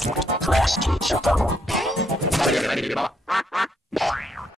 Class teacher.